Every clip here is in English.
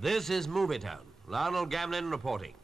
This is Movietone. Lionel Gamlin reporting.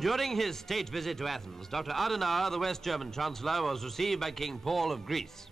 During his state visit to Athens, Dr. Adenauer, the West German Chancellor, was received by King Paul of Greece.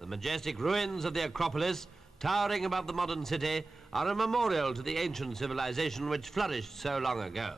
The majestic ruins of the Acropolis, towering above the modern city, are a memorial to the ancient civilization which flourished so long ago.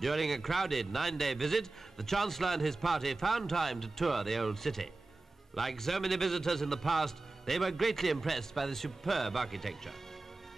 During a crowded nine-day visit, the Chancellor and his party found time to tour the old city. Like so many visitors in the past, they were greatly impressed by the superb architecture.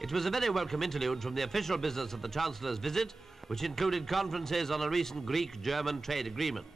It was a very welcome interlude from the official business of the Chancellor's visit, which included conferences on a recent Greek-German trade agreement.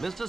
Mr.